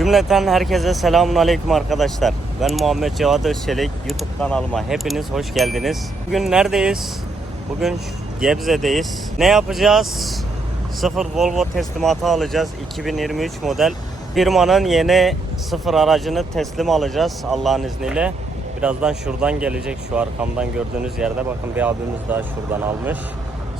Cümleten herkese selamun aleyküm arkadaşlar. Ben Muhammed Cevat Özçelik. YouTube kanalıma hepiniz hoş geldiniz. Bugün neredeyiz? Bugün Gebze'deyiz. Ne yapacağız? Sıfır Volvo teslimatı alacağız. 2023 model. Firmanın yeni sıfır aracını teslim alacağız Allah'ın izniyle. Birazdan şuradan gelecek şu arkamdan gördüğünüz yerde. Bakın bir abimiz daha şuradan almış.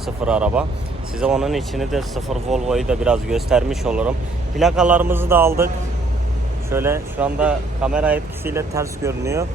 Sıfır araba. Size onun içini de sıfır Volvo'yu da biraz göstermiş olurum. Plakalarımızı da aldık. Şöyle şu anda kamera etkisiyle ters görünüyor.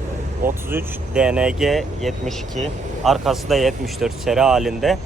33 DNG 72. Arkası da 74 seri halinde.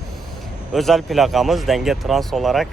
Özel plakamız denge trans olarak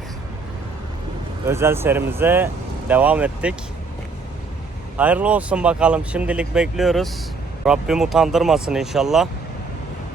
özel serimize devam ettik. Hayırlı olsun bakalım. Şimdilik bekliyoruz. Rabbim utandırmasın inşallah.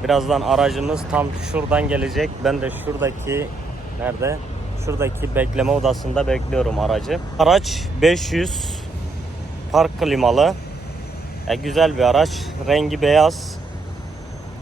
Birazdan aracımız tam şuradan gelecek. Ben de şuradaki nerede? Şuradaki bekleme odasında bekliyorum aracı. Araç 500 park klimalı. E, güzel bir araç. Rengi beyaz.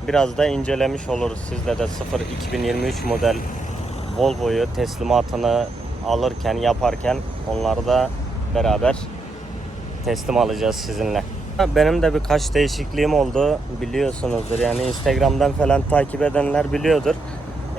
Biraz da incelemiş oluruz sizle de 0 2023 model Volvo'yu teslimatını alırken yaparken onları da beraber teslim alacağız sizinle. Benim de birkaç değişikliğim oldu biliyorsunuzdur yani Instagram'dan falan takip edenler biliyordur.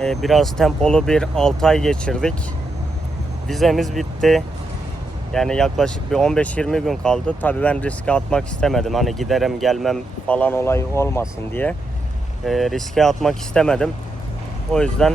Ee, biraz tempolu bir 6 ay geçirdik. Vizemiz bitti. Yani yaklaşık bir 15-20 gün kaldı. Tabii ben riske atmak istemedim. Hani giderim gelmem falan olay olmasın diye. Ee, riske atmak istemedim. O yüzden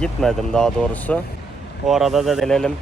gitmedim daha doğrusu. O arada da gelelim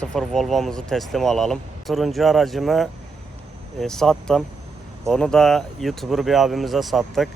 sıfır Volvo'muzu teslim alalım. Turuncu aracımı e, sattım. Onu da YouTuber bir abimize sattık.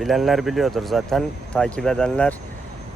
Bilenler biliyordur zaten. Takip edenler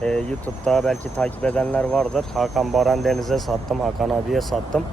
e, YouTube'da belki takip edenler vardır. Hakan Baran Deniz'e sattım. Hakan abiye sattım.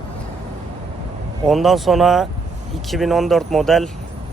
Ondan sonra 2014 model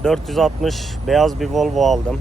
460 beyaz bir Volvo aldım.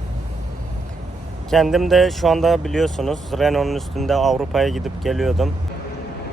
Kendim de şu anda biliyorsunuz Renault'un üstünde Avrupa'ya gidip geliyordum.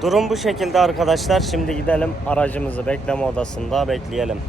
Durum bu şekilde arkadaşlar. Şimdi gidelim aracımızı bekleme odasında bekleyelim.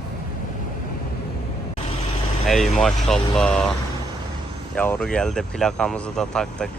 Hey maşallah. Yavru geldi plakamızı da taktık.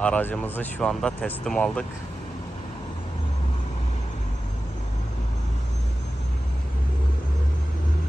Aracımızı şu anda teslim aldık.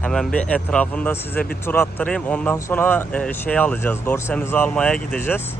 Hemen bir etrafında size bir tur attırayım. Ondan sonra e, şey alacağız. Dorsemizi almaya gideceğiz.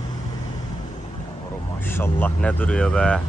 Maşallah ne duruyor be.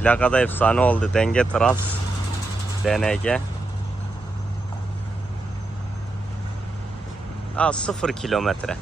Plaka da efsane oldu. Denge trans. DNG. Aa, sıfır kilometre.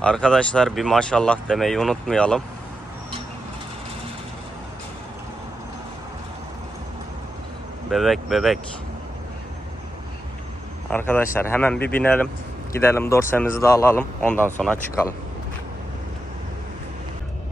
Arkadaşlar bir maşallah demeyi unutmayalım. Bebek bebek. Arkadaşlar hemen bir binelim. Gidelim dorsemizi de alalım. Ondan sonra çıkalım.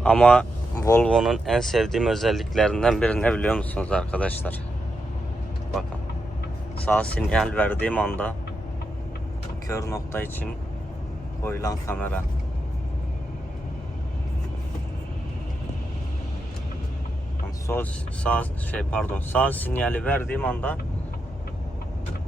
Ama Volvo'nun en sevdiğim özelliklerinden biri ne biliyor musunuz arkadaşlar? Bakın. Sağ sinyal verdiğim anda kör nokta için koyulan kamera. Sol sağ şey pardon sağ sinyali verdiğim anda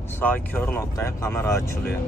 sağ kör noktaya kamera açılıyor.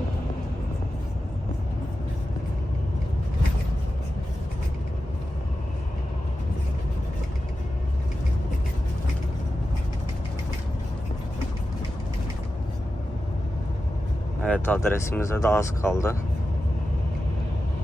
Evet adresimize de az kaldı.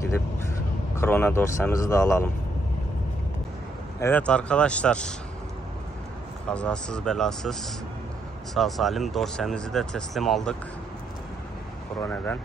Gidip krona dorsemizi de alalım. Evet arkadaşlar. Kazasız belasız sağ salim dorsemizi de teslim aldık. Krone'den.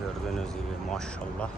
Gördüğünüz gibi maşallah.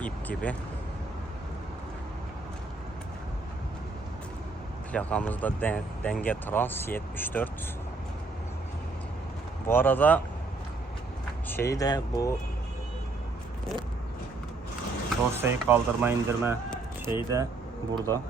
ip gibi. Plakamızda de, denge trans 74. Bu arada şeyi de bu dorseyi kaldırma indirme şeyi de burada.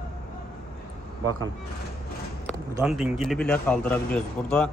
Bakın. Buradan dingili bile kaldırabiliyoruz. Burada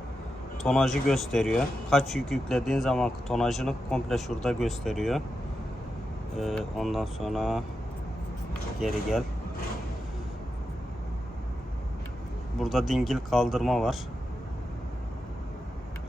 tonajı gösteriyor. Kaç yük yüklediğin zaman tonajını komple şurada gösteriyor. Ee, ondan sonra geri gel. Burada dingil kaldırma var.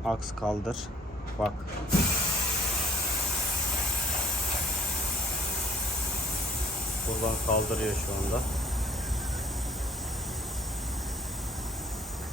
Aks kaldır. Bak. Buradan kaldırıyor şu anda.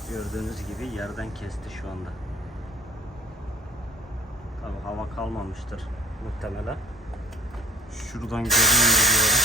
Gördüğünüz gibi yerden kesti şu anda. Tabi hava kalmamıştır muhtemelen. Şuradan geri indiriyorum.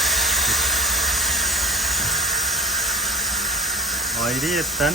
Ayrıyetten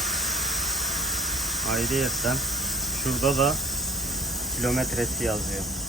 Ayrıyetten şurada da kilometresi yazıyor.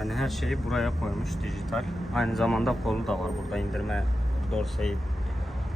Yani her şeyi buraya koymuş dijital. Aynı zamanda kolu da var burada indirme dorseyi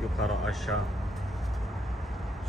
yukarı aşağı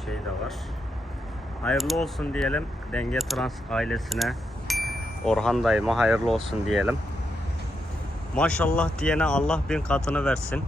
şey de var. Hayırlı olsun diyelim Denge Trans ailesine Orhan dayıma hayırlı olsun diyelim. Maşallah diyene Allah bin katını versin.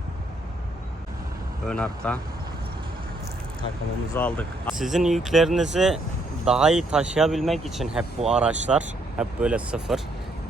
Ön arka takımımızı aldık. Sizin yüklerinizi daha iyi taşıyabilmek için hep bu araçlar hep böyle sıfır.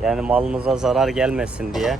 Yani malınıza zarar gelmesin diye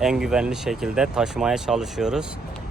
en güvenli şekilde taşımaya çalışıyoruz.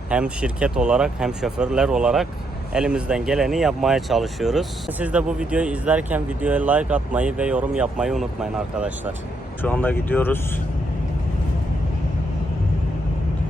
Hem şirket olarak hem şoförler olarak elimizden geleni yapmaya çalışıyoruz. Siz de bu videoyu izlerken videoya like atmayı ve yorum yapmayı unutmayın arkadaşlar. Şu anda gidiyoruz.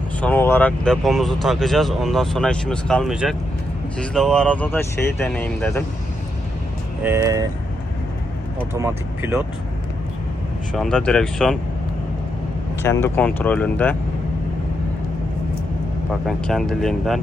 Son olarak depomuzu takacağız. Ondan sonra işimiz kalmayacak. Siz de o arada da şeyi deneyim dedim. Ee, otomatik pilot. Şu anda direksiyon kendi kontrolünde. Bakın kendiliğinden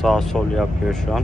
sağ sol yapıyor şu an.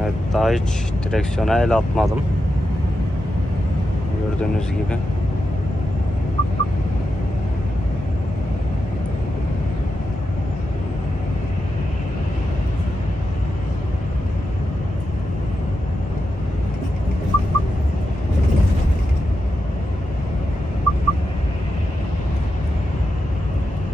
Evet daha hiç direksiyona el atmadım. Gördüğünüz gibi.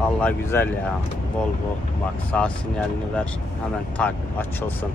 Allah güzel ya. Bol bol. Bak sağ sinyalini ver. Hemen tak açılsın.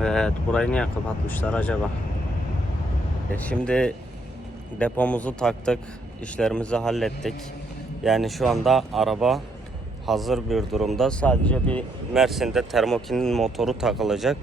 Evet burayı niye kapatmışlar acaba? E, şimdi depomuzu taktık. işlerimizi hallettik. Yani şu anda araba hazır bir durumda. Sadece bir Mersin'de termokinin motoru takılacak.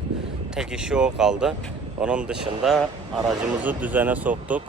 Tek işi o kaldı. Onun dışında aracımızı düzene soktuk.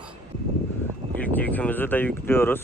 İlk yükümüzü de yüklüyoruz.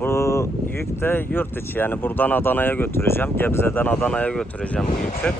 Bu yük de yurt içi yani buradan Adana'ya götüreceğim. Gebze'den Adana'ya götüreceğim bu yükü.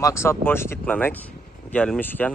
Maksat boş gitmemek. Gelmişken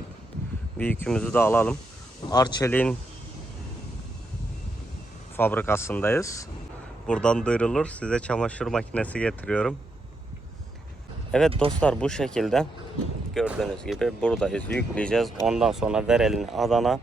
bir yükümüzü de alalım. Arçelik'in fabrikasındayız. Buradan duyurulur. Size çamaşır makinesi getiriyorum. Evet dostlar bu şekilde gördüğünüz gibi buradayız. Yükleyeceğiz. Ondan sonra ver elini Adana.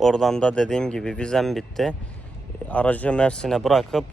Oradan da dediğim gibi vizem bitti. Aracı Mersin'e bırakıp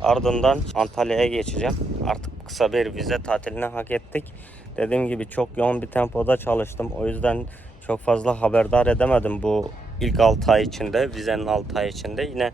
ardından Antalya'ya geçeceğim. Artık kısa bir vize tatiline hak ettik. Dediğim gibi çok yoğun bir tempoda çalıştım. O yüzden çok fazla haberdar edemedim bu ilk 6 ay içinde, vizenin 6 ay içinde. Yine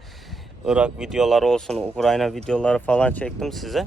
Irak videoları olsun, Ukrayna videoları falan çektim size.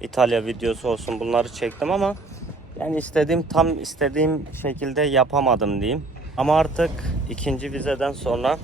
İtalya videosu olsun bunları çektim ama yani istediğim tam istediğim şekilde yapamadım diyeyim. Ama artık ikinci vizeden sonra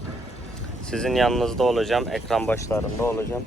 sizin yanınızda olacağım. Ekran başlarında olacağım.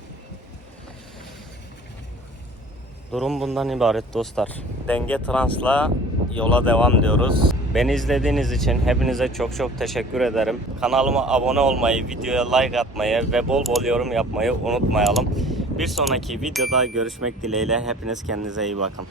Durum bundan ibaret dostlar. Denge Trans'la yola devam diyoruz. Beni izlediğiniz için hepinize çok çok teşekkür ederim. Kanalıma abone olmayı, videoya like atmayı ve bol bol yorum yapmayı unutmayalım. Bir sonraki videoda görüşmek dileğiyle. Hepiniz kendinize iyi bakın.